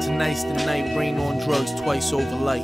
Tonight's the night, rain on drugs twice over light.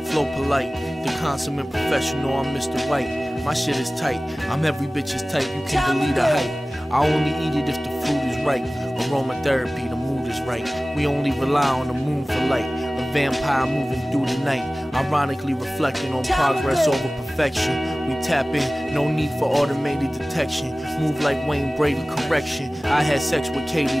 Flow polite, the consummate professional, I'm Mr. White. My shit is tight, I'm every bitch's type, you can't believe the hype. I only eat it if the food is right. Aromatherapy, the mood is right. We only rely on the moon for light. Vampire moving through the night. Ironically reflecting on progress over perfection. We tap in, no need for automated detection. Move like Wayne Brady, correction. I had sex with Katie,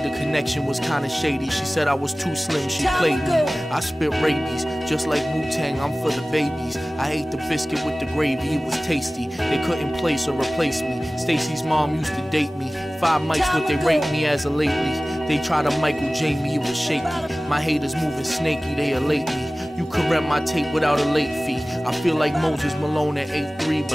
the connection was kinda shady. She said I was too slim, she played me. I spit rabies, just like Wu Tang, I'm for the babies. I ate the biscuit with the gravy, it was tasty. They couldn't place or replace me. Stacy's mom used to date me. Five mics, what they rate me as a lately. They try to Michael Jamie, it was shaky. My haters moving snaky, they elate me. You could rent my tape without a late fee. I feel like Moses Malone at 8-3, but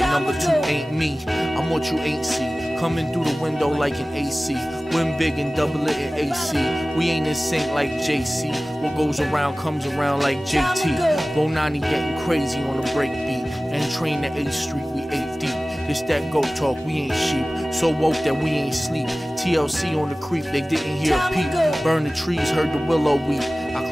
number two ain't me. I'm what you ain't see. Coming through the window like an AC. Win big and double it in AC. We ain't in sync like JC. What goes around comes around like JT. Bonani getting crazy on the break beat. And train to 8th Street, we 8 deep. This that go talk, we ain't sheep. So woke that we ain't sleep. TLC on the creep, they didn't hear a peep. Burn the trees, heard the willow weep. I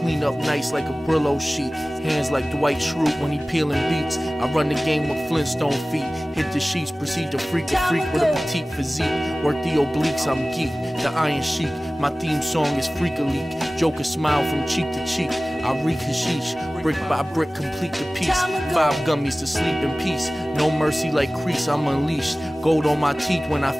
clean up nice like a Brillo sheet. Hands like Dwight Schrute when he peeling beats. I run the game with Flintstone feet. Hit the sheets, proceed to freak a freak with a petite physique. Work the obliques, I'm geek. The Iron Sheik. My theme song is Freak a Leak. Joker smile from cheek to cheek. I reek hashish, brick by brick, complete the piece. Five gummies to sleep in peace. No mercy like Kreese, I'm unleashed. Gold on my teeth when I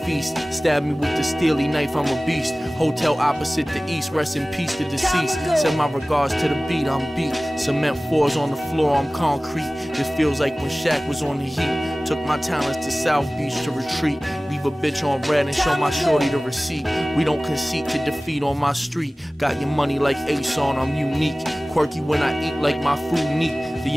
feast. Stab me with the steely knife, I'm a beast. Hotel opposite the east, rest in peace to deceased. Send my regards to the beat, I'm beat. Cement floors on the floor, I'm concrete. This feels like when Shaq was on the heat. Took my talents to South Beach to retreat. Leave a bitch on red and show my shorty the receipt. We don't concede to defeat on my street. Got your money like Ace on, I'm unique. Quirky when I eat like my food neat. The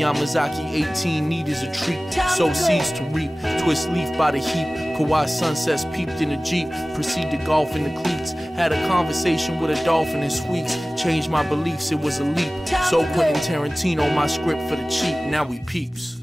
Yamazaki 18 need is a treat. Sow seeds to reap. Twist leaf by the heap. Kauai sunsets peeped in a Jeep. Proceed to golf in the cleats. Had a conversation with a dolphin in squeaks. Changed my beliefs, it was a leap. So Quentin Tarantino, my script for the cheap. Now we peeps.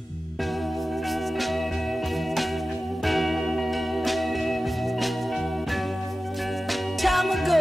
Time ago.